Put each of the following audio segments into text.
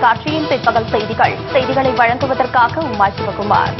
தொலைக்காட்சியின் பிற்பகல் செய்திகள். செய்திகளை வழங்குவதற்காக உமா சிவகுமார்.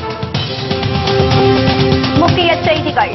முக்கிய செய்திகள்.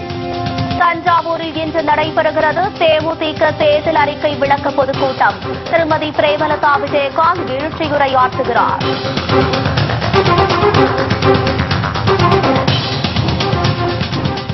தஞ்சாவூரில் இன்று நடைபெறுகிறது தேமுதிக தேர்தல் அறிக்கை விளக்க பொதுக்கூட்டம். திருமதி பிரேமலதா விஜயகாந்த் எழுச்சியுரையாற்றுகிறார்.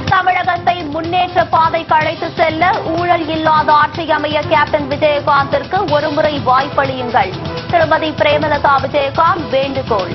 தமிழகத்தை முன்னேற்ற பாதைக்கு அழைத்து செல்ல ஊழல் இல்லாத ஆட்சி அமைய கேப்டன் விஜயகாந்திற்கு ஒருமுறை வாய்ப்பளியுங்கள். திருமதி பிரேமலதா விஜயகாந்த் வேண்டுகோள்.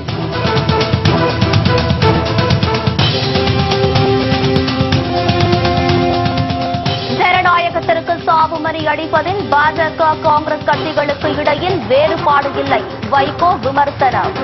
ஜனநாயகத்திற்கு சாவுமணி அடிப்பதில் பாஜக காங்கிரஸ் கட்சிகளுக்கு இடையில் வேறுபாடு இல்லை. வைகோ விமர்சனம்.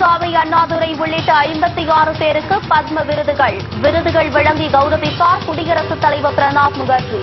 மயில்சாமி அண்ணாதுரை உள்ளிட்ட ஐம்பத்தி ஆறு பேருக்கு பத்ம விருதுகள். விருதுகள் வழங்கி கௌரவித்தார் குடியரசுத் தலைவர் பிரணாப் முகர்ஜி.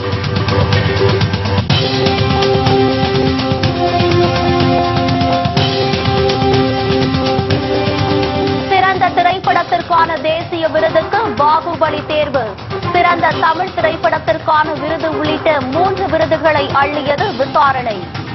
சிறந்த திரைப்படத்திற்கான தேசிய விருதுக்கு பாகுபலி தேர்வு. சிறந்த தமிழ் திரைப்படத்திற்கான விருது உள்ளிட்ட மூன்று விருதுகளை அள்ளியது விசாரணை.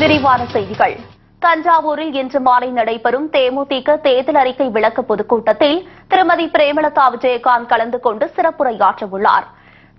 விரிவான செய்திகள். தஞ்சாவூரில் இன்று மாலை நடைபெறும் தேமுதிக தேர்தல் அறிக்கை விளக்க பொதுக்கூட்டத்தில் திருமதி பிரேமலதா விஜயகாந்த் கலந்து கொண்டு சிறப்புரையாற்றவுள்ளார்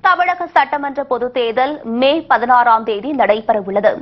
தமிழக சட்டமன்ற பொதுத் தேர்தல் மே பதினாறாம் தேதி நடைபெறவுள்ளது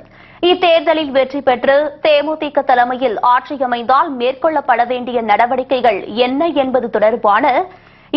இத்தேர்தலில் வெற்றி பெற்று தேமுதிக தலைமையில் ஆட்சி அமைந்தால் மேற்கொள்ளப்பட வேண்டிய நடவடிக்கைகள் என்ன என்பது தொடர்பான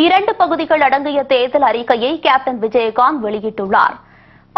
இரண்டு பகுதிகள் அடங்கிய தேர்தல் அறிக்கையை கேப்டன் விஜயகாந்த் வெளியிட்டுள்ளார்.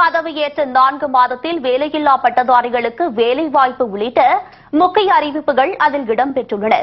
பதவியேற்ற நான்கு மாதத்தில் வேலையில்லா பட்டதாரிகளுக்கு வேலைவாய்ப்பு உள்ளிட்ட முக்கிய அறிவிப்புகள் அதில் இடம்பெற்றுள்ளன.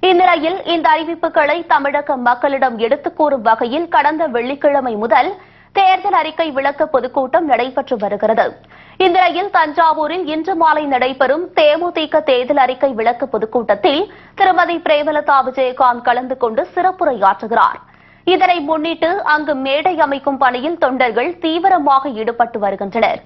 இந்நிலையில் இந்த அறிவிப்புகளை தமிழக மக்களிடம் எடுத்துக் கூறும் வகையில் கடந்த வெள்ளிக்கிழமை முதல் தேர்தல் அறிக்கை விளக்க பொதுக்கூட்டம் நடைபெற்று வருகிறது. இந்நிலையில் தஞ்சாவூரில் இன்று மாலை நடைபெறும் தேமுதிக தேர்தல் அறிக்கை விளக்க பொதுக்கூட்டத்தில் திருமதி பிரேமலதா விஜயகாந்த் கலந்து கொண்டு சிறப்புரையாற்றுகிறாா் இதனை முன்னிட்டு அங்கு மேடை அமைக்கும் பணியில் தொண்டர்கள் தீவிரமாக ஈடுபட்டு வருகின்றனர்.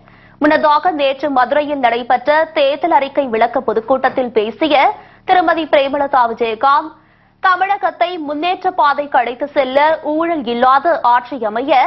முன்னதாக நேற்று மதுரையில் நடைபெற்ற தேர்தல் அறிக்கை விளக்க பொதுக்கூட்டத்தில் பேசிய திருமதி பிரேமலதா விஜயகாந்த் தமிழகத்தை முன்னேற்ற பாதைக்கு அழைத்து செல்ல ஊழல் இல்லாத ஆட்சி அமைய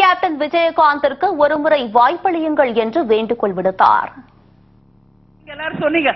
கேப்டன் விஜயகாந்திற்கு ஒருமுறை வாய்ப்பளியுங்கள் என்று வேண்டுகோள் விடுத்தார். சொன்னீங்க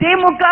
திமுக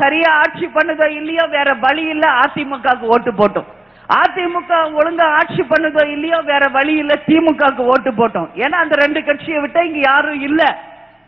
சரியா ஆட்சி பண்ணுதோ இல்லையோ வேற வழி இல்ல அதிமுக ஓட்டு போட்டோம். அதிமுக ஒழுங்கா ஆட்சி பண்ணுதோ இல்லையோ வேற வழி இல்ல. திமுகவுக்கு ஓட்டு போட்டோம். ஏன்னா அந்த ரெண்டு கட்சியை விட்டா இங்க யாரும் இல்ல.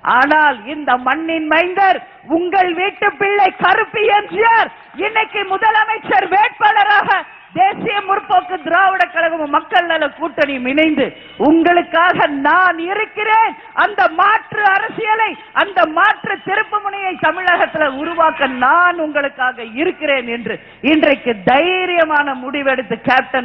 ஆனால் இந்த மண்ணின் மைந்தர் உங்கள் வீட்டு பிள்ளை கருப்பு எம்ஜிஆர். இன்னைக்கு முதலமைச்சர் வேட்பாளராக தேசிய முற்போக்கு திராவிட கழகம் மக்கள் நல கூட்டணியும் இணைந்து உங்களுக்காக நான் இருக்கிறேன். அந்த மாற்று அரசியலை அந்த மாற்று திருப்பு முனையை தமிழகத்துல உருவாக்க நான் உங்களுக்காக இருக்கிறேன் என்று இன்றைக்கு தைரியமான முடிவெடுத்து கேப்டன்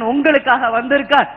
உங்களுக்காக வந்திருக்கார்.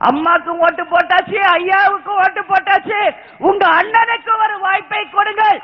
அம்மாக்கும் ஓட்டு போட்டாச்சு ஐயாவுக்கும் ஓட்டு போட்டாச்சு. உங்க அண்ணனுக்கு ஒரு வாய்ப்பை கொடுங்கள்.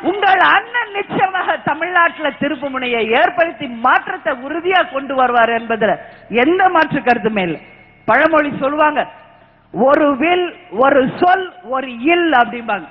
உங்கள் அண்ணன் நிச்சயமாக தமிழ்நாட்டில் திருப்பு முனையை ஏற்படுத்தி மாற்றத்தை உறுதியா கொண்டு வருவார் என்பதுல எந்த மாற்று கருத்துமே இல்லை. பழமொழி சொல்லுவாங்க ஒரு வில் ஒரு சொல் ஒரு இல் அப்படிம்பாங்க.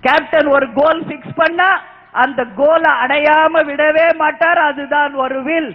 கேப்டன் ஒரு கோல் பிக்ஸ் பண்ணா அந்த கோலை அடையாம விடவே மாட்டார். அதுதான் ஒரு வில்.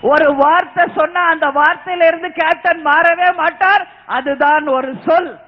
ஒரு வார்த்தை சொன்னா அந்த வார்த்தையிலிருந்து கேப்டன் மாறவே மாட்டார். அதுதான் ஒரு சொல்.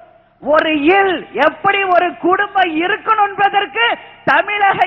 ஒரு இல் எப்படி ஒரு குடும்பம் இருக்கணும் என்பதற்கு தமிழக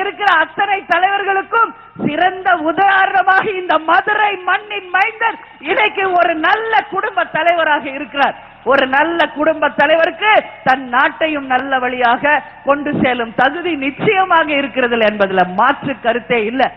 இருக்கிற அத்தனை தலைவர்களுக்கும் சிறந்த உதாரணமாக இந்த மதுரை மண்ணின் மைந்தர் இன்னைக்கு ஒரு நல்ல குடும்ப தலைவராக இருக்கிறார். ஒரு நல்ல குடும்ப தலைவருக்கு தன் நாட்டையும் நல்ல வழியாக கொண்டு செல்லும் தகுதி நிச்சயமாக இருக்கிறது என்பதுல மாற்று கருத்தே இல்லை.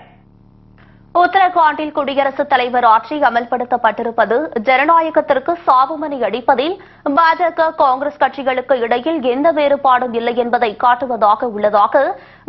உத்தரகாண்டில் குடியரசுத் தலைவர் ஆட்சி அமல்படுத்தப்பட்டிருப்பது ஜனநாயகத்திற்கு சாவுமணி அடிப்பதில் பாஜக காங்கிரஸ் கட்சிகளுக்கு இடையில் எந்த வேறுபாடும் இல்லை என்பதை காட்டுவதாக உள்ளதாக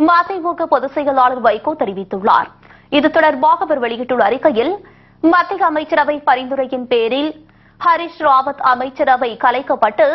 மதிமுக பொதுச் செயலாளர் வைகோ தெரிவித்துள்ளார். இது தொடர்பாக அவர் வெளியிட்டுள்ள அறிக்கையில் மத்திய அமைச்சரவை பரிந்துரையின் பேரில் ஹரிஷ் ராவத் அமைச்சரவை கலைக்கப்பட்டு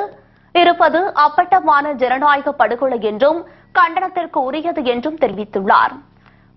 இருப்பது அப்பட்டமான ஜனநாயக படுகொலை என்றும் கண்டனத்திற்கு உரியது என்றும் தெரிவித்துள்ளாா்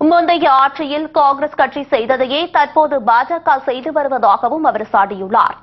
முந்தைய ஆட்சியில் காங்கிரஸ் கட்சி செய்ததையே தற்போது பாஜக செய்து வருவதாகவும் அவர் சாட்டியுள்ளார்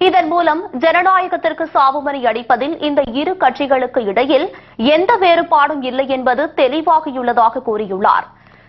இதன் மூலம் ஜனநாயகத்திற்கு சாவுமணி அடிப்பதில் இந்த இரு கட்சிகளுக்கு இடையில் எந்த வேறுபாடும் இல்லை என்பது தெளிவாகியுள்ளதாக கூறியுள்ளார்.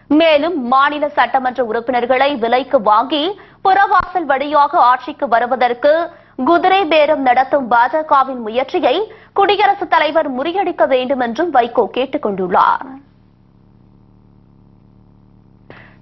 மேலும் மாநில சட்டமன்ற உறுப்பினர்களை விலைக்கு வாங்கி புறவாசல் வழியாக ஆட்சிக்கு வருவதற்கு குதிரை பேரம் நடத்தும் பாஜகவின் முயற்சியை குடியரசுத் தலைவர் முறியடிக்க வேண்டும் என்றும் வைகோ கேட்டுக் கொண்டுள்ளார்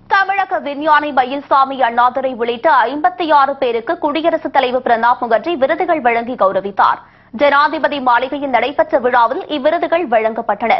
தமிழக விஞ்ஞானி மயில்சாமி அண்ணாதுரை உள்ளிட்ட ஐம்பத்தி ஆறு பேருக்கு குடியரசுத் தலைவர் பிரணாப் முகர்ஜி விருதுகள் வழங்கி கௌரவித்தார். ஜனாதிபதி மாளிகையில் நடைபெற்ற விழாவில் இவ்விருதுகள் வழங்கப்பட்டன.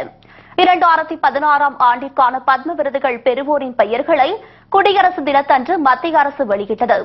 இரண்டாயிரத்தி பதினாறாம் ஆண்டிற்கான பத்ம விருதுகள் பெறுவோரின் பெயர்களை குடியரசு தினத்தன்று மத்திய அரசு வெளியிட்டது.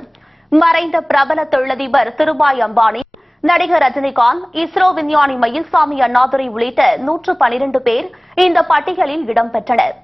மறைந்த பிரபல தொழிலதிபர் திருபாய் அம்பானி நடிகர் ரஜினிகாந்த் இஸ்ரோ விஞ்ஞானி மயில்சாமி அண்ணாதுரை உள்ளிட்ட நூற்று பனிரண்டு பேர் இந்த பட்டியலில் இடம்பெற்றனர்.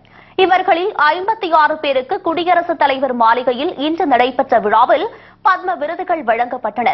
இவர்களில் ஐம்பத்தி ஆறு பேருக்கு குடியரசுத் தலைவர் மாளிகையில் இன்று நடைபெற்ற விழாவில் பத்ம விருதுகள் வழங்கப்பட்டன.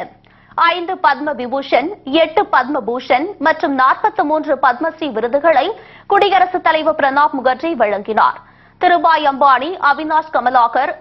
ஐந்து பத்ம விபூஷன் எட்டு பத்ம பூஷன் மற்றும் நாற்பத்தி மூன்று பத்மஸ்ரீ விருதுகளை குடியரசுத் தலைவர் பிரணாப் முகர்ஜி வழங்கினார். திருபாய் அம்பானி அவினாஷ் கமலாகர்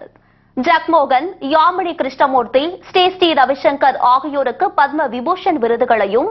ஜக்மோகன் யாமினி கிருஷ்ணமூர்த்தி ஸ்ரீ ஸ்ரீ ரவிசங்கர் ஆகியோருக்கு பத்ம விபூஷன் விருதுகளையும்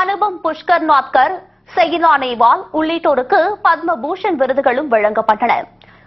அனுபம் புஷ்கர் நாத்கர் செயினா நேவால் உள்ளிட்டோருக்கு பத்மபூஷன் விருதுகளும் வழங்கப்பட்டன.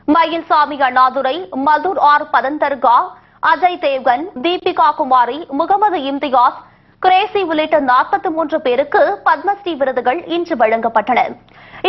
மயில்சாமி அண்ணாதுரை மதுர் ஆர் பதந்தர்கா அஜய் தேவ்கன் தீபிகா குமாரி முகமது இம்தியாஸ் குரேசி உள்ளிட்ட நாற்பத்தி மூன்று பேருக்கு பத்மஸ்ரீ விருதுகள் இன்று வழங்கப்பட்டன.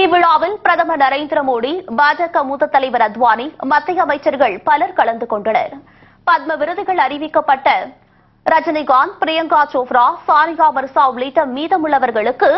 இவ்விழாவில் பிரதமர் நரேந்திர மோடி பாஜக மூத்த தலைவர் அத்வானி மத்திய அமைச்சர்கள் பலர் கலந்து கொண்டனர். பத்ம விருதுகள் அறிவிக்கப்பட்ட ரஜினிகாந்த் பிரியங்கா சோப்ரா சாரிகா வர்சா உள்ளிட்ட மீதமுள்ளவர்களுக்கு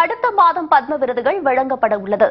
அடுத்த மாதம் பத்ம விருதுகள் வழங்கப்பட உள்ளது.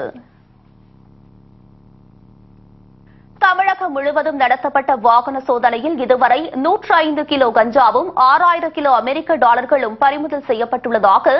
தமிழகம் முழுவதும் நடத்தப்பட்ட வாகன சோதனையில் இதுவரை நூற்று ஐந்து கிலோ கஞ்சாவும் ஆறாயிரம் கிலோ அமெரிக்க டாலர்களும் பறிமுதல் செய்யப்பட்டுள்ளதாக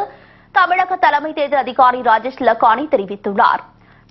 தமிழக தலைமை தேர்தல் அதிகாரி ராஜேஷ் லக்கானி தெரிவித்துள்ளார்.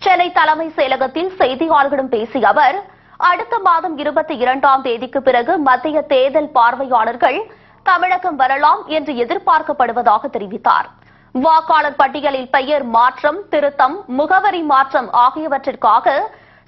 சென்னை தலைமை செயலகத்தில் செய்தியாளர்களிடம் பேசிய அவர் அடுத்த மாதம் இருபத்தி இரண்டாம் தேதிக்கு பிறகு மத்திய தேர்தல் பார்வையாளர்கள் தமிழகம் வரலாம் என்று எதிர்பார்க்கப்படுவதாக தெரிவித்தார். வாக்காளர் பட்டியலில் பெயர் மாற்றம் திருத்தம் முகவரி மாற்றம் ஆகியவற்றிற்காக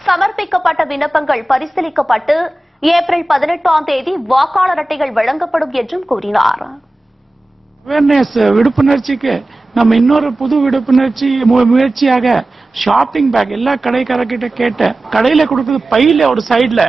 சமர்ப்பிக்கப்பட்ட விண்ணப்பங்கள் பரிசீலிக்கப்பட்டு ஏப்ரல் பதினெட்டாம் தேதி வாக்காளர் அட்டைகள் வழங்கப்படும் என்றும் கூறினார். அவேர்னஸ் uh, விடுப்புணர்ச்சிக்கு நம்ம இன்னொரு புது விடுப்புணர்ச்சி மு- முயற்சியாக ஷாப்பிங் பேக் எல்லா கடைக்காரர்கிட்ட கேட்ட கடையில கொடுக்குறது பையில ஒரு சைட்ல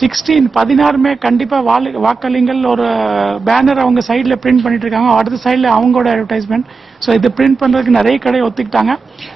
சிக்ஸ்டீன் பதினாறுமே கண்டிப்பா வாலு- வாக்களிங்கள் ஒரு uh, பேனர் அவங்க சைடில் பிரிண்ட் பண்ணிட்டு இருக்காங்க அடுத்த சைடில் அவங்களோட அட்வர்டைஸ்மெண்ட் ஸோ இது பிரிண்ட் பண்றதுக்கு நிறைய கடை ஒத்துக்கிட்டாங்க.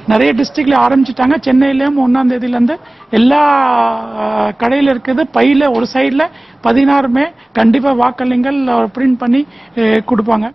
நிறைய டிஸ்ட்ரிக்ட்ல ஆரம்பிச்சிட்டாங்க. சென்னையிலயும் ஒன்னாம் தேதியில இருந்து எல்லா கடையில் கடையில இருக்குது. பையில ஒரு சைடில் பதினாறுமே கண்டிப்பா வாக்களிங்கள் பிரிண்ட் பண்ணி கொடுப்பாங்க.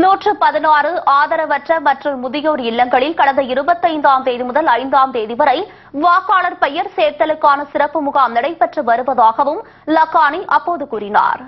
நூற்று பதினாறு ஆதரவற்ற மற்றும் முதியோர் இல்லங்களில் கடந்த இருபத்தைந்தாம் தேதி முதல் ஐந்தாம் தேதி வரை வாக்காளர் பெயர் சேர்த்தலுக்கான சிறப்பு முகாம் நடைபெற்று வருவதாகவும் லக்கானி அப்போது கூறினார்.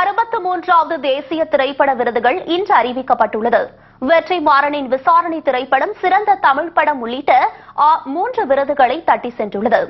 அறுபத்து மூன்றாவது தேசிய திரைப்பட விருதுகள் இன்று அறிவிக்கப்பட்டுள்ளது. வெற்றி மாறனின் விசாரணை திரைப்படம் சிறந்த தமிழ் படம் உள்ளிட்ட மூன்று விருதுகளை தட்டி சென்றுள்ளது.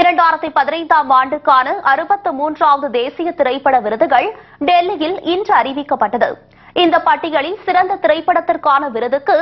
இரண்டாயிரத்தி பதினைந்தாம் ஆண்டுக்கான அறுபத்து மூன்றாவது தேசிய திரைப்பட விருதுகள் டெல்லியில் இன்று அறிவிக்கப்பட்டது. இந்த பட்டியலில் சிறந்த திரைப்படத்திற்கான விருதுக்கு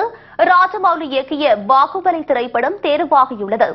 ராஜமௌலி இயக்கிய பாகுபலி திரைப்படம் தேர்வாகியுள்ளது.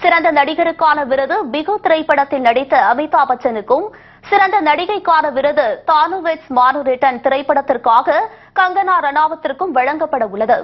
சிறந்த நடிகருக்கான விருது பிகு திரைப்படத்தில் நடித்த அமிதாப் பச்சனுக்கும் சிறந்த நடிகைக்கான விருது தானுவெட்ஸ் மானு ரிட்டன் திரைப்படத்திற்காக கங்கனா ரணாவத்திற்கும் வழங்கப்பட உள்ளது.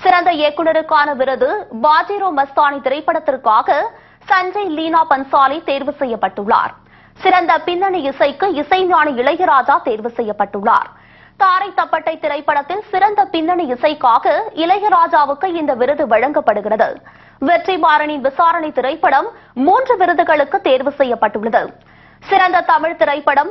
சிறந்த இயக்குநருக்கான விருது பாஜிரோ மஸ்தானி திரைப்படத்திற்காக சஞ்சய் லீனா பன்சாலி தேர்வு செய்யப்பட்டுள்ளார். சிறந்த பின்னணி இசைக்கு இசைஞானி இளையராஜா தேர்வு செய்யப்பட்டுள்ளார். தாரை தப்பட்டை திரைப்படத்தில் சிறந்த பின்னணி இசைக்காக இளையராஜாவுக்கு இந்த விருது வழங்கப்படுகிறது. வெற்றிமாறனின் விசாரணை திரைப்படம் மூன்று விருதுகளுக்கு தேர்வு செய்யப்பட்டுள்ளது. சிறந்த தமிழ் திரைப்படம்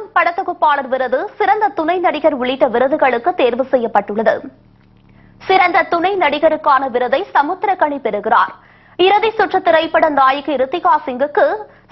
படத்தொகுப்பாளர் விருது சிறந்த துணை நடிகர் உள்ளிட்ட விருதுகளுக்கு தேர்வு செய்யப்பட்டுள்ளது. சிறந்த துணை நடிகருக்கான விருதை சமுத்திரக்கணி பெறுகிறார். இறுதி சுற்று திரைப்பட நாயகி ரித்திகா சிங்குக்கு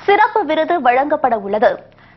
சிறப்பு விருது வழங்கப்பட உள்ளது.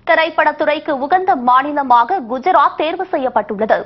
திரைப்படத்துறைக்கு உகந்த மாநிலமாக குஜராத் தேர்வு செய்யப்பட்டுள்ளது.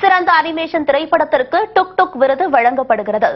சிறந்த அனிமேஷன் திரைப்படத்திற்கு டுக் டுக் விருது வழங்கப்படுகிறது.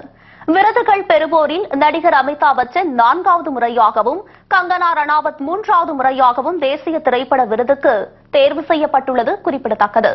விருதுகள் பெறுவோரில் நடிகர் அமிதாப் பச்சன் நான்காவது முறையாகவும் கங்கனா ரணாவத் மூன்றாவது முறையாகவும் தேசிய திரைப்பட விருதுக்கு தேர்வு செய்யப்பட்டுள்ளது குறிப்பிடத்தக்கது.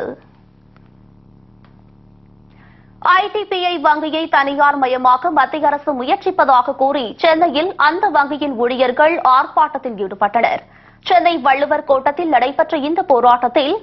ஐடிபிஐ வங்கியை தனியார் மயமாக்க மத்திய அரசு முயற்சிப்பதாக கூறி சென்னையில் அந்த வங்கியின் ஊழியர்கள் ஆர்ப்பாட்டத்தில் ஈடுபட்டனர். சென்னை வள்ளுவர் கோட்டத்தில் நடைபெற்ற இந்த போராட்டத்தில்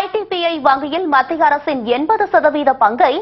ஐடிபிஐ வங்கியில் மத்திய அரசின் எண்பது சதவீத பங்கை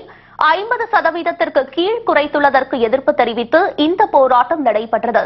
ஐம்பது சதவீதத்திற்கு கீழ் குறைத்துள்ளதற்கு எதிர்ப்பு தெரிவித்து இந்த போராட்டம் நடைபெற்றது.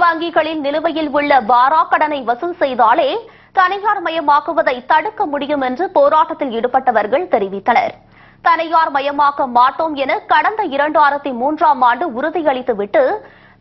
வங்கிகளின் நிலுவையில் உள்ள வாரா கடனை வசூல் செய்தாலே தனியார் மயமாக்குவதை தடுக்க முடியும் என்று போராட்டத்தில் ஈடுபட்டவர்கள் தெரிவித்தனர். தனியார் மயமாக்க மாட்டோம் என கடந்த இரண்டாயிரத்தி மூன்றாம் ஆண்டு உறுதியளித்துவிட்டு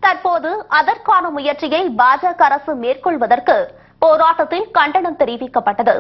தற்போது அதற்கான முயற்சியை பாஜக அரசு மேற்கொள்வதற்கு போராட்டத்தில் கண்டனம் தெரிவிக்கப்பட்டது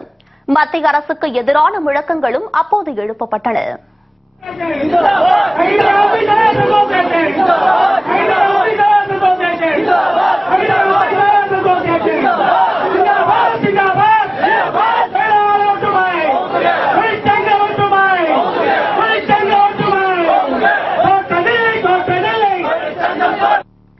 மத்திய அரசுக்கு எதிரான முழக்கங்களும் அப்போது எழுப்பப்பட்டன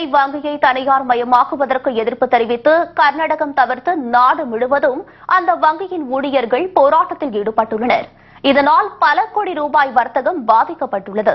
ஐடிபிஐ வங்கியை தனியார் மயமாக்குவதற்கு எதிர்ப்பு தெரிவித்து கர்நாடகம் தவிர்த்து நாடு முழுவதும் அந்த வங்கியின் ஊழியர்கள் போராட்டத்தில் ஈடுபட்டுள்ளனர். இதனால் பல கோடி ரூபாய் வர்த்தகம் பாதிக்கப்பட்டுள்ளது.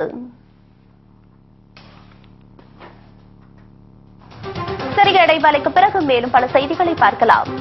சிறிய இடைவேளைக்கு பிறகு மேலும் பல செய்திகளை பார்க்கலாம்.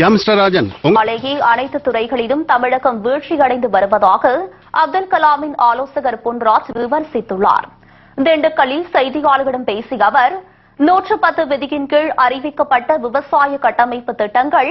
யா மிஸ்டர் ராஜன் உங்க நாளையே அனைத்து துறைகளிலும் தமிழகம் வீழ்ச்சியடைந்து வருவதாக அப்துல் கலாமின் ஆலோசகர் பொன்ராஜ் விமர்சித்துள்ளார். திண்டுக்கல்லில் செய்தியாளர்களிடம் பேசிய அவர் நூற்று பத்து விதியின் கீழ் அறிவிக்கப்பட்ட விவசாய கட்டமைப்பு திட்டங்கள்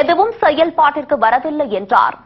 எதுவும் செயல்பாட்டிற்கு வரவில்லை என்றார்.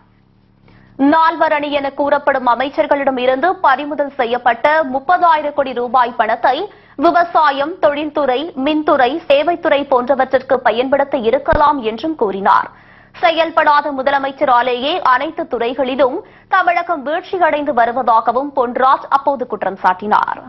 நால்வரணி என கூறப்படும் அமைச்சர்களிடம் இருந்து பறிமுதல் செய்யப்பட்ட முப்பதாயிரம் கோடி ரூபாய் பணத்தை விவசாயம் தொழில்துறை மின்துறை சேவைத்துறை போன்றவற்றிற்கு பயன்படுத்த இருக்கலாம் என்றும் கூறினார். செயல்படாத முதலமைச்சராலேயே அனைத்து துறைகளிலும் தமிழகம் வீழ்ச்சியடைந்து வருவதாகவும் பொன்ராஜ் அப்போது குற்றம் சாட்டினார்.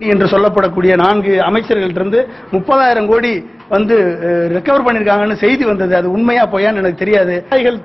என்று சொல்லப்படக்கூடிய நான்கு அமைச்சர்கள்ட்ட முப்பதாயிரம் கோடி வந்து ரெக்கவர் பண்ணிருக்காங்கன்னு செய்தி வந்தது. அது உண்மையா பொய்யான்னு எனக்கு தெரியாது.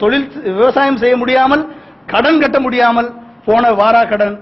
தொழில் விவசாயம் செய்ய முடியாமல் கடன் கட்ட முடியாமல் போன வாரா கடன்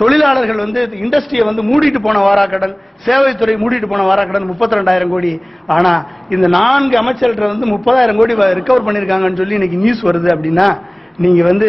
தொழிலாளர்கள் வந்து இண்டஸ்ட்ரியை வந்து மூடிட்டு போன வாரா கடன் சேவைத்துறை மூடிட்டு போன வாராக்கடன் முப்பத்தி ரெண்டாயிரம் கோடி. ஆனா இந்த நான்கு அமைச்சர்கிட்ட வந்து முப்பதாயிரம் கோடி ரிகவர் பண்ணிருக்காங்கன்னு சொல்லி இன்னைக்கு நியூஸ் வருது அப்படின்னா நீங்க வந்து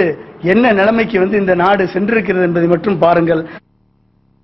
என்ன நிலைமைக்கு வந்து இந்த நாடு சென்றிருக்கிறது என்பதை மட்டும் பாருங்கள்.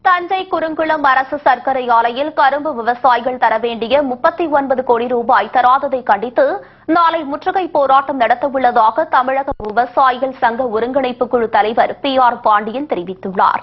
தஞ்சை குறுங்குளம் அரசு சர்க்கரை ஆலையில் கரும்பு விவசாயிகள் தர வேண்டிய முப்பத்தி ஒன்பது கோடி ரூபாய் தராததை கண்டித்து நாளை முற்றுகை போராட்டம் நடத்தவுள்ளதாக தமிழக விவசாயிகள் சங்க ஒருங்கிணைப்பு குழு தலைவர் பி ஆர் பாண்டியன் தெரிவித்துள்ளார்.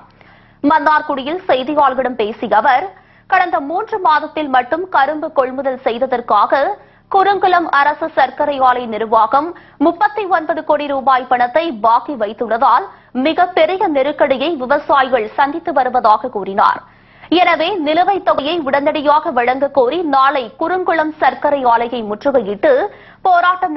மன்னார்குடியில் செய்தியாளர்களிடம் பேசிய அவர் கடந்த மூன்று மாதத்தில் மட்டும் கரும்பு கொள்முதல் செய்ததற்காக குறுங்குளம் அரசு சர்க்கரை ஆலை நிர்வாகம் முப்பத்தி ஒன்பது கோடி ரூபாய் பணத்தை பாக்கி வைத்துள்ளதால் மிகப்பெரிய நெருக்கடியை விவசாயிகள் சந்தித்து வருவதாக கூறினாா் எனவே நிலுவைத் தொகையை உடனடியாக வழங்க கோரி நாளை குறுங்குளம் சர்க்கரை ஆலையை முற்றுகையிட்டு போராட்டம்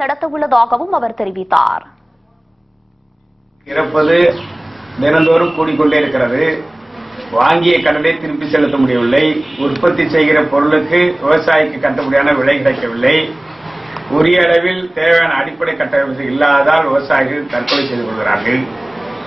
நடத்தவுள்ளதாகவும் அவர் தெரிவித்தார். இறப்பது தினந்தோறும் கூடிக்கொண்டே இருக்கிறது. வாங்கிய கடனை திருப்பி செலுத்த முடியவில்லை. உற்பத்தி செய்கிற பொருளுக்கு விவசாயிக்கு கட்டுப்படியான விலை கிடைக்கவில்லை. உரிய அளவில் தேவையான அடிப்படை கட்டமைப்பு இல்லாததால் விவசாயிகள் தற்கொலை செய்து கொள்கிறார்கள்.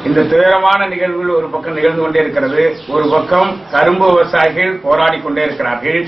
இந்த துயரமான நிகழ்வுகள் ஒரு பக்கம் நிகழ்ந்து கொண்டே இருக்கிறது ஒரு பக்கம் கரும்பு விவசாயிகள் போராடி கொண்டே இருக்கிறார்கள்.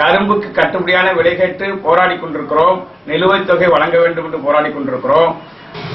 கரும்புக்கு கட்டுப்படியான விலை கேட்டு போராடி கொண்டிருக்கிறோம் நிலுவைத் தொகை வழங்க வேண்டும் என்று போராடி கொண்டிருக்கிறோம்.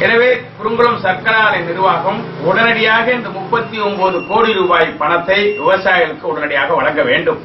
எனவே குறுங்குளம் சர்க்கரை ஆலை நிர்வாகம் உடனடியாக இந்த முப்பத்தி ஒன்பது கோடி ரூபாய் பணத்தை விவசாயிகளுக்கு உடனடியாக வழங்க வேண்டும்.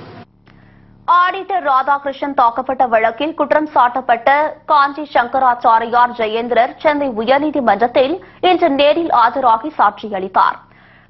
ஆடிட்டர் ராதாகிருஷ்ணன் தாக்கப்பட்ட வழக்கில் குற்றம் சாட்டப்பட்ட காஞ்சி சங்கராச்சாரியார் ஜெயேந்திரர் சென்னை உயர்நீதிமன்றத்தில் இன்று நேரில் ஆஜராகி சாட்சியளித்தார்.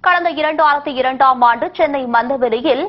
கடந்த இரண்டாயிரத்தி இரண்டாம் ஆண்டு சென்னை மந்தவெளியில்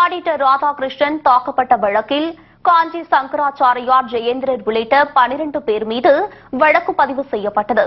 ஆடிட்டர் ராதாகிருஷ்ணன் தாக்கப்பட்ட வழக்கில் காஞ்சி சங்கராச்சாரியார் ஜெயேந்திரர் உள்ளிட்ட பனிரண்டு பேர் மீது வழக்கு பதிவு செய்யப்பட்டது.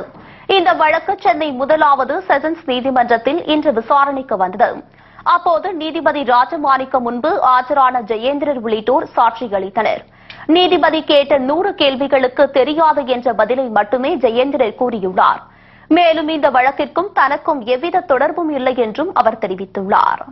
இந்த வழக்கு சென்னை முதலாவது செஷன்ஸ் நீதிமன்றத்தில் இன்று விசாரணைக்கு வந்தது. அப்போது நீதிபதி ராஜமாணிக்கம் முன்பு ஆஜரான ஜெயேந்திரர் உள்ளிட்டோர் சாட்சியளித்தனர். நீதிபதி கேட்ட நூறு கேள்விகளுக்கு தெரியாது என்ற பதிலை மட்டுமே ஜெயேந்திரர் கூறியுள்ளார். மேலும் இந்த வழக்கிற்கும் தனக்கும் எவ்வித தொடர்பும் இல்லை என்றும் அவர் தெரிவித்துள்ளார்.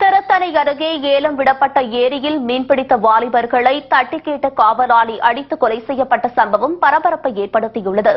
திருத்தணி அருகே ஏலம் விடப்பட்ட ஏரியில் மீன்பிடித்த வாலிபர்களை தட்டி கேட்ட காவலாளி அடித்து கொலை செய்யப்பட்ட சம்பவம் பரபரப்பை ஏற்படுத்தியுள்ளது.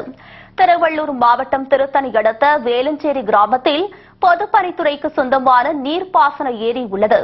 திருவள்ளூர் மாவட்டம் திருத்தணி அடுத்த வேலஞ்சேரி கிராமத்தில் பொதுப்பணித்துறைக்கு சொந்தமான நீர்ப்பாசன ஏரி உள்ளது.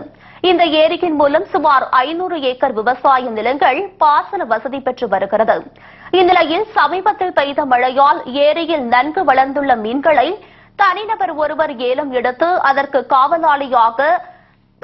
இந்த ஏரியின் மூலம் சுமார் ஐநூறு ஏக்கர் விவசாய நிலங்கள் பாசன வசதி பெற்று வருகிறது. இந்நிலையில் சமீபத்தில் பெய்த மழையால் ஏரியில் நன்கு வளர்ந்துள்ள மீன்களை தனிநபர் ஒருவர் ஏலம் எடுத்து அதற்கு காவலாளியாக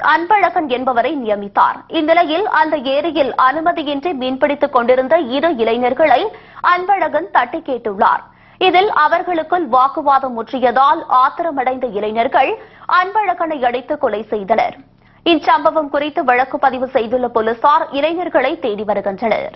அன்பழகன் என்பவரை நியமித்தார். இந்நிலையில் அந்த ஏரியில் அனுமதியின்றி மீன்பிடித்துக் கொண்டிருந்த இரு இளைஞர்களை அன்பழகன் தட்டி கேட்டுள்ளார். இதில் அவர்களுக்குள் வாக்குவாதம் முற்றியதால் ஆத்திரமடைந்த இளைஞர்கள் அன்பழகனை அடைத்து கொலை செய்தனர். இச்சம்பவம் குறித்து வழக்கு பதிவு செய்துள்ள போலீசார் இளைஞர்களை தேடி வருகின்றனர்.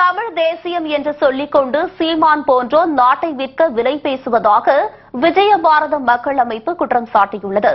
தமிழ் தேசியம் என்று சொல்லிக் கொண்டு சீமான் போன்றோர் நாட்டை விற்க விலை பேசுவதாக விஜய பாரத மக்கள் அமைப்பு குற்றம் சாட்டியுள்ளது.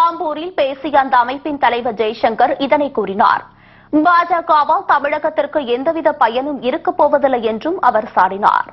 ஆம்பூரில் பேசிய அந்த அமைப்பின் தலைவர் ஜெய்சங்கர் இதனை கூறினார். பாஜகவால் தமிழகத்திற்கு எந்தவித பயனும் இருக்கப் போவதில்லை என்றும் அவர் சாடினார்.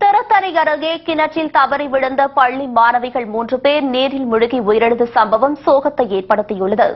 திருத்தணி அருகே கிணற்றில் தவறி விழுந்த பள்ளி மாணவிகள் மூன்று பேர் நீரில் முழுகி உயிரிழந்த சம்பவம் சோகத்தை ஏற்படுத்தியுள்ளது.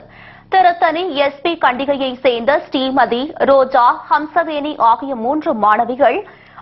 திருத்தணி எஸ்பி கண்டிகையை சேர்ந்த ஸ்ரீமதி ரோஜா ஹம்சவேணி ஆகிய மூன்று மாணவிகள்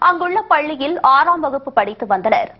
அங்குள்ள பள்ளியில் ஆறாம் வகுப்பு படித்து வந்தனர்.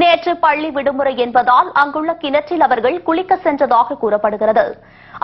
நேற்று பள்ளி விடுமுறை என்பதால் அங்குள்ள கிணற்றில் அவர்கள் குளிக்க சென்றதாக கூறப்படுகிறது.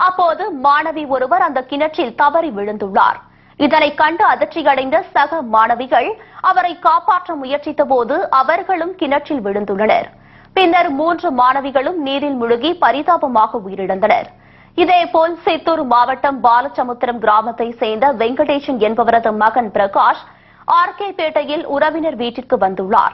அப்போது மாணவி ஒருவர் அந்த கிணற்றில் தவறி விழுந்துள்ளார். இதனை கண்டு அதிர்ச்சியடைந்த சக மாணவிகள் அவரை காப்பாற்ற முயற்சித்தபோது அவர்களும் கிணற்றில் விழுந்துள்ளனர். பின்னர் மூன்று மாணவிகளும் நீரில் முழுகி பரிதாபமாக உயிரிழந்தனர். இதேபோல் சித்தூர் மாவட்டம் பாலச்சமுத்திரம் கிராமத்தை சேர்ந்த வெங்கடேசன் என்பவரது மகன் பிரகாஷ் ஆர்கே பேட்டையில் உறவினர் வீட்டிற்கு வந்துள்ளார்.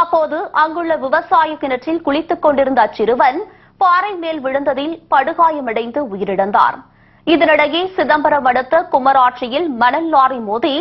அப்போது அங்குள்ள விவசாய கிணற்றில் குளித்துக் கொண்டிருந்த அச்சிறுவன் பாறை மேல் விழுந்ததில் படுகாயமடைந்து உயிரிழந்தார். இதனிடையே சிதம்பரம் அடுத்த குமராட்சியில் மணல் லாரி மோதி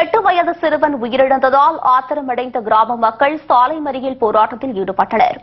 எட்டு வயது சிறுவன் உயிரிழந்ததால் ஆத்திரமடைந்த கிராம மக்கள் சாலை மறியல் போராட்டத்தில் ஈடுபட்டனா்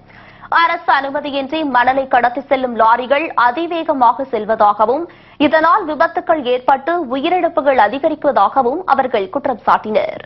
அரசு அனுமதியின்றி மணலை கடத்தி செல்லும் லாரிகள் அதிவேகமாக செல்வதாகவும் இதனால் விபத்துக்கள் ஏற்பட்டு உயிரிழப்புகள் அதிகரிப்பதாகவும் அவர்கள் குற்றம் சாட்டினர்.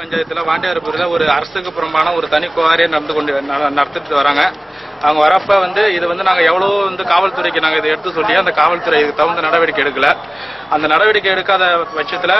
பஞ்சாயத்தில் பஞ்சாயத்துல ஒரு அரசுக்கு புறம்பான ஒரு தனி குவாரியை நடந்து கொண்டு நடத்திட்டு வராங்க. அவங்க வரப்ப வந்து இது வந்து நாங்கள் எவ்வளோ வந்து காவல்துறைக்கு நாங்கள் இதை எடுத்து சொல்லி அந்த காவல்துறை இதுக்கு தகுந்த நடவடிக்கை எடுக்கல. அந்த நடவடிக்கை எடுக்காத பட்சத்தில்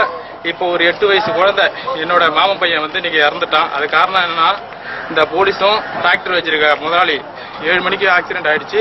இப்போ ஒரு எட்டு வயசு குழந்தை என்னோட மாமன் பையன் வந்து இன்னைக்கு இறந்துட்டான். அது காரணம் என்னன்னா இந்த போலீஸும் டிராக்டர் வச்சிருக்க முதலாளி. ஏழு மணிக்கு ஆக்சிடென்ட் ஆயிடுச்சு.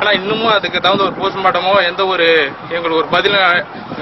ஆனா இன்னமும் அதுக்கு தகுந்த ஒரு போஸ்ட்மார்ட்டமோ எந்த ஒரு எங்களுக்கு ஒரு பதிலும்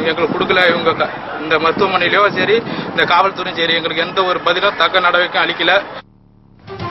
எங்களுக்கு கொடுக்கல. இவங்க இந்த மருத்துவமனையிலயோ சரி இந்த காவல்துறையும் சரி எங்களுக்கு எந்த ஒரு பதிலும் தக்க நடவடிக்கையும் அளிக்கல.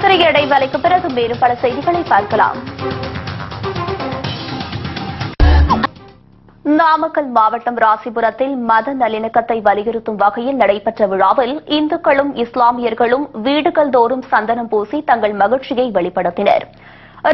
சிறிய இடைவேளைக்கு பிறகு மேலும் பல செய்திகளை பார்க்கலாம். நாமக்கல் மாவட்டம் ராசிபுரத்தில் மத நல்லிணக்கத்தை வலியுறுத்தும் வகையில் நடைபெற்ற விழாவில் இந்துக்களும் இஸ்லாமியர்களும் வீடுகள் தோறும் சந்தனம் பூசி தங்கள் மகிழ்ச்சியை வெளிப்படுத்தினர்.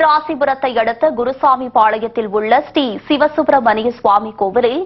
ராசிபுரத்தை அடுத்த குருசாமி பாளையத்தில் உள்ள ஸ்ரீ சிவசுப்பிரமணிய சுவாமி கோவிலில்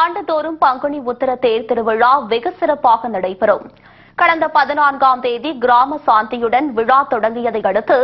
ஆண்டுதோறும் பங்குனி உத்திர தேர் திருவிழா வெகு சிறப்பாக நடைபெறும். கடந்த பதினான்காம் தேதி கிராம சாந்தியுடன் விழா தொடங்கியதை அடுத்து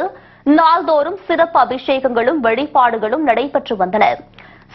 நாள்தோறும் சிறப்பு அபிஷேகங்களும் வழிபாடுகளும் நடைபெற்று வந்தன.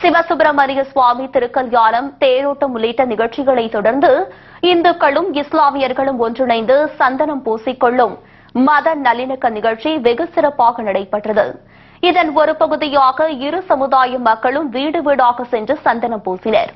சிவசுப்பிரமணிய சுவாமி திருக்கல்யாணம் தேரோட்டம் உள்ளிட்ட நிகழ்ச்சிகளை தொடர்ந்து இந்துக்களும் இஸ்லாமியர்களும் ஒன்றிணைந்து சந்தனம் பூசிக்கொள்ளும் மத நல்லிணக்க நிகழ்ச்சி வெகு சிறப்பாக நடைபெற்றது. இதன் ஒரு பகுதியாக இரு சமுதாய மக்களும் வீடு வீடாக சென்று சந்தனம் பூசினர்.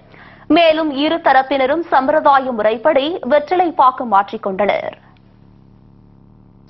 மேலும் இரு தரப்பினரும் சம்பிரதாய முறைப்படி வெற்றிலை பாக்கு மாற்றிக்கொண்டனர்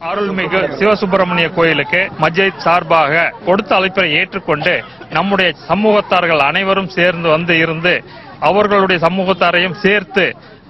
அருள்மிகு சிவசுப்பிரமணிய கோயிலுக்கு மஜித் சார்பாக கொடுத்த அழைப்பை ஏற்றுக்கொண்டு நம்முடைய சமூகத்தார்கள் அனைவரும் சேர்ந்து வந்து இருந்து அவர்களுடைய சமூகத்தாரையும் சேர்த்து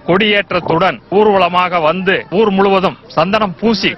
கொடியேற்றத்துடன் ஊர்வலமாக வந்து ஊர் முழுவதும் சந்தனம் பூசி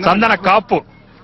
சந்தன காப்பு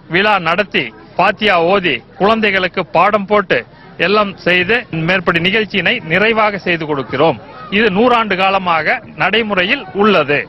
விழா நடத்தி பாத்தியா ஓதி குழந்தைகளுக்கு பாடம் போட்டு எல்லாம் செய்து மேற்படி நிகழ்ச்சியினை நிறைவாக செய்து கொடுக்கிறோம். இது நூறாண்டு காலமாக நடைமுறையில் உள்ளது.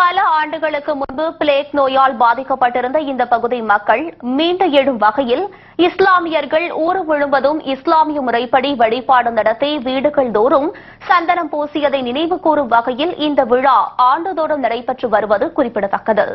பல ஆண்டுகளுக்கு முன்பு பிளேக் நோயால் பாதிக்கப்பட்டிருந்த இந்த பகுதி மக்கள் மீண்டு எழும் வகையில் இஸ்லாமியர்கள் ஊர் முழுவதும் இஸ்லாமிய முறைப்படி வழிபாடு நடத்தி வீடுகள் தோறும் சந்தனம் பூசியதை நினைவு கூறும் வகையில் இந்த விழா ஆண்டுதோறும் நடைபெற்று வருவது குறிப்பிடத்தக்கது.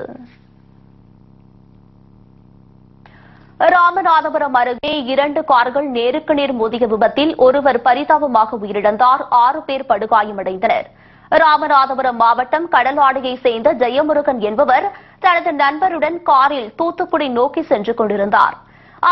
ராமநாதபுரம் அருகே இரண்டு கார்கள் நேருக்கு நேர் மோதிய விபத்தில் ஒருவர் பரிதாபமாக உயிரிழந்தார். ஆறு பேர் படுகாயமடைந்தனா் ராமநாதபுரம் மாவட்டம் கடலாடியை சேர்ந்த ஜெயமுருகன் என்பவர் தனது நண்பருடன் காரில் தூத்துக்குடி நோக்கி சென்று கொண்டிருந்தார்.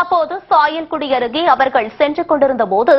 அப்போது சாயல்குடி அருகே அவர்கள் சென்று கொண்டிருந்த போது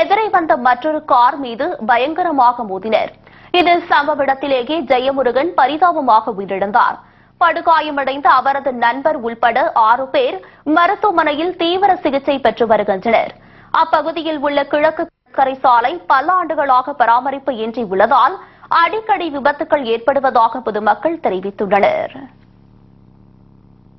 எதிரே வந்த மற்றொரு கார் மீது பயங்கரமாக மோதினர். இதில் சம்பவ இடத்திலேயே ஜெயமுருகன் பரிதாபமாக உயிரிழந்தார். படுகாயமடைந்த அவரது நண்பர் உள்பட ஆறு பேர் மருத்துவமனையில் தீவிர சிகிச்சை பெற்று வருகின்றனர். அப்பகுதியில் உள்ள கிழக்கு கடற்கரை சாலை பல ஆண்டுகளாக பராமரிப்பு இன்றி உள்ளதால் அடிக்கடி விபத்துகள் ஏற்படுவதாக பொதுமக்கள் தெரிவித்துள்ளனர்.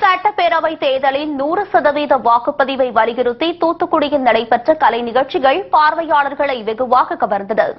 சட்டப்பேரவை தேர்தலில் நூறு சதவீத வாக்குப்பதிவை வலியுறுத்தி தூத்துக்குடியில் நடைபெற்ற கலை நிகழ்ச்சிகள் பார்வையாளர்களை வெகுவாக கவர்ந்தது.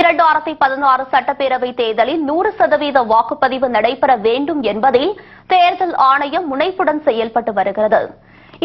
இரண்டாயிரத்தி பதினாறு சட்டப்பேரவை தேர்தலில் நூறு சதவீத வாக்குப்பதிவு நடைபெற வேண்டும் என்பதில் தேர்தல் ஆணையம் முனைப்புடன் செயல்பட்டு வருகிறது.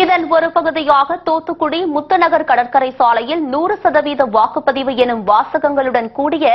இதன் ஒரு பகுதியாக தூத்துக்குடி முத்துநகர் கடற்கரை சாலையில் நூறு சதவீத வாக்குப்பதிவு எனும் வாசகங்களுடன் கூடிய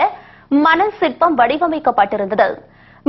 மணல் சிற்பம் வடிவமைக்கப்பட்டிருந்தது.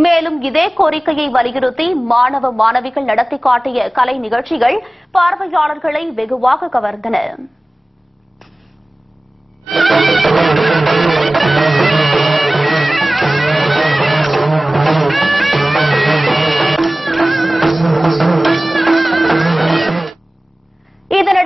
மேலும் இதே கோரிக்கையை வலியுறுத்தி மாணவ மாணவிகள் நடத்தி காட்டிய கலை நிகழ்ச்சிகள் பார்வையாளர்களை வெகுவாக கவர்ந்தன.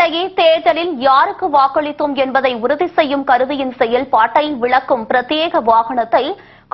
இதனிடையே தேர்தலில் யாருக்கு வாக்களித்தோம் என்பதை உறுதி செய்யும் கருவியின் செயல்பாட்டை விளக்கும் பிரத்யேக வாகனத்தை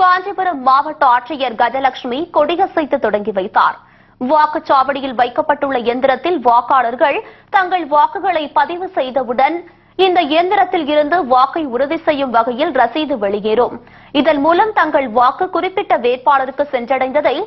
காஞ்சிபுரம் மாவட்ட ஆட்சியர் கஜலட்சுமி கொடியசைத்து தொடங்கி வைத்தார். வாக்குச்சாவடியில் வைக்கப்பட்டுள்ள எந்திரத்தில் வாக்காளர்கள் தங்கள் வாக்குகளை பதிவு செய்தவுடன் இந்த இயந்திரத்தில் இருந்து வாக்கை உறுதி செய்யும் வகையில் ரசீது வெளியேறும். இதன் மூலம் தங்கள் வாக்கு குறிப்பிட்ட வேட்பாளருக்கு சென்றடைந்ததை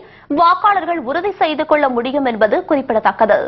வாக்காளர்கள் உறுதி செய்து கொள்ள முடியும் என்பது குறிப்பிடத்தக்கது.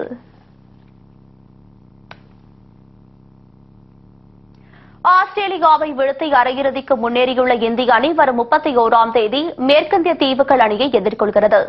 ஆஸ்திரேலியாவை வீழ்த்தி அரையிறுதிக்கு முன்னேறியுள்ள இந்திய அணி வரும் முப்பத்தி ஓராம் தேதி மேற்கிந்திய தீவுகள் அணியை எதிர்கொள்கிறது.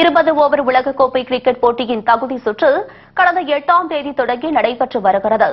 இருபது ஓவர் உலகக்கோப்பை கிரிக்கெட் போட்டியின் தகுதி சுற்று கடந்த எட்டாம் தேதி தொடங்கி நடைபெற்று வருகிறது.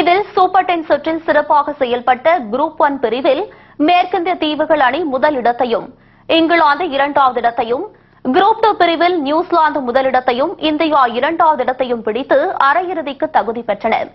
இதில் சூப்பர் டென் சுற்றில் சிறப்பாக செயல்பட்ட குரூப் ஒன் பிரிவில் மேற்கிந்திய தீவுகள் அணி முதல் இடத்தையும் இங்கிலாந்து இரண்டாவது இடத்தையும் குரூப் டூ பிரிவில் நியூசிலாந்து முதலிடத்தையும் இந்தியா இரண்டாவது இடத்தையும் பிடித்து அரையிறுதிக்கு தகுதி பெற்றனா்.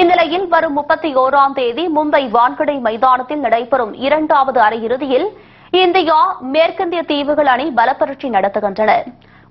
இந்நிலையில் வரும் முப்பத்தி ஓராம் தேதி மும்பை வான்கடை மைதானத்தில் நடைபெறும் இரண்டாவது அரையிறுதியில் இந்தியா மேற்கிந்திய தீவுகள் அணி பலப்பரட்சி நடத்துகின்றன.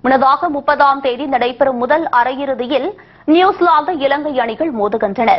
முன்னதாக முப்பதாம் தேதி நடைபெறும் முதல் அரையிறுதியில் நியூசிலாந்து இலங்கை அணிகள் மோதுகின்றன.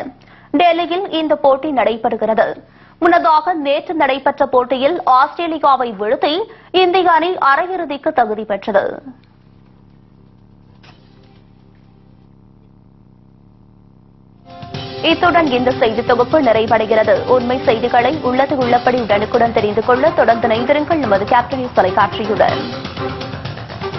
டெல்லியில் இந்த போட்டி நடைபெறுகிறது. முன்னதாக நேற்று நடைபெற்ற போட்டியில் ஆஸ்திரேலியாவை வீழ்த்தி இந்திய அணி அரையிறுதிக்கு தகுதி பெற்றது. இத்துடன் இந்த செய்தி தொகுப்பு நிறைவடைகிறது. உண்மை செய்திகளை உள்ளது உள்ளபடி உடனுக்குடன் தெரிந்து கொள்ள தொடர்ந்து இணைந்திருங்கள். நமது கேப்டன் தொலைக்காட்சியுடன்.